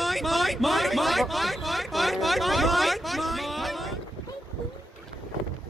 mine, mine, mine, mine.